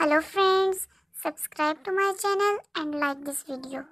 Hello friends, subscribe to my channel and like this video.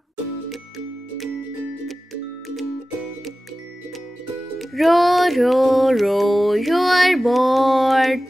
Row, row, row your boat,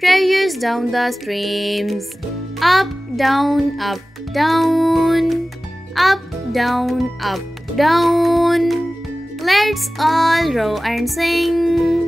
treasures down the streams, up, down, up, down, up, down, up, down. Let's all row and sing.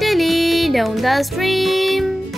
Gently down the stream.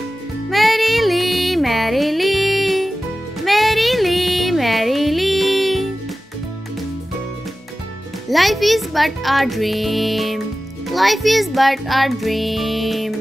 Merrily, merrily, merrily, merrily. Life is but a dream. Life is but a dream.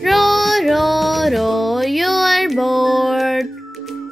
Row, row, row your boat.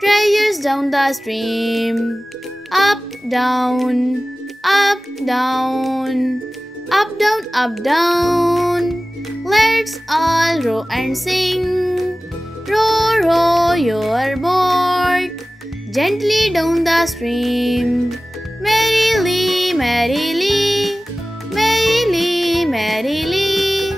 Treasures down the stream. Up, down, up, down, up, down, up, down. Let's all row and sing. Row, row your boat gently down the stream. Merrily, merrily, merrily, merrily.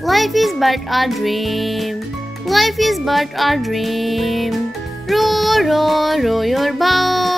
Life is but a dream. Life is but a dream. Row, row, row your boat.